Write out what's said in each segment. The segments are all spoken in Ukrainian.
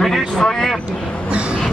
Ведіть свої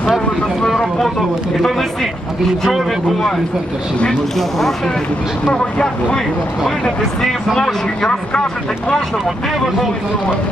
повні на свою роботу і донесіть, що відбувається. Від того, як ви вийдете з цієї площі і розкажете кожному, де ви були сьогодні,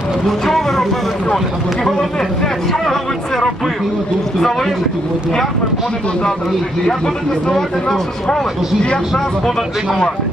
що ви робили сьогодні. І головне, для чого ви це робили. Залежить, як ми будемо завтра жити, як будуть існувати наші школи, і як нас будуть лікувати.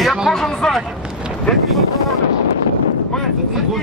І як кожен захід, який ми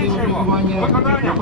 закінчуємо виконанням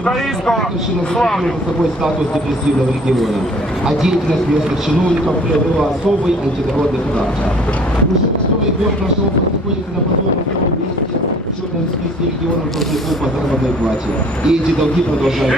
українського славу. за собой статус депрессивного региона, а деятельность местных чиновников приобрела особый антинародный характер. Уже шестой год нашего находится на позорном втором месте в черном списке регионов должников по заработной плате. И эти долги продолжают.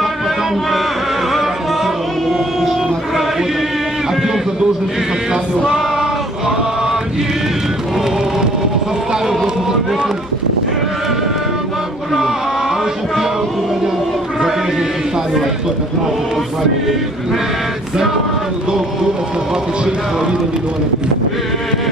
Как по данным года, объем задолженности составил составил 88 а уже 1 февраля задолженность составила 115,2 миллиона За это долг вырос на 26,5 миллионов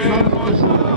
Самое тяжелое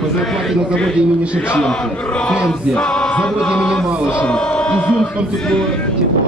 по зарплате на заводе имени Шевченко, Пензе, заводе имени Малышева, Изюмском тепло, тепло.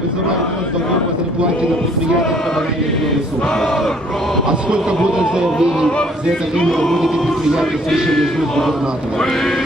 Вызывает у нас долгов по зарплате на предприятиях коммунальных высоких. А сколько будет заявлений за это время работники предприятий слышали из уст губернатора?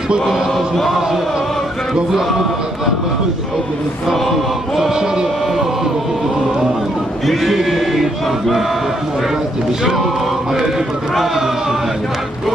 Сколько нас должны прожектов главы областной администрации сообщали в Харьковской газете телеканала. Мы все это получили, областная власть обещала, а только показатели не считают.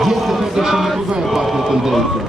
Если это еще не другая опасная тенденция.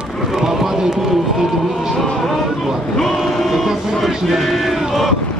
Падает уровень среднемесячных зарплаты. Хотя Харьковщина это шестые регионы Украины выпускающих гибкие такие промышленные продукты страны, уровень средней зарплаты на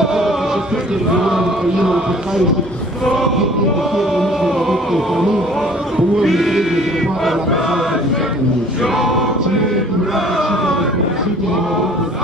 оказался в десятом месте. Чиновники не раз отчитывались перед жителями области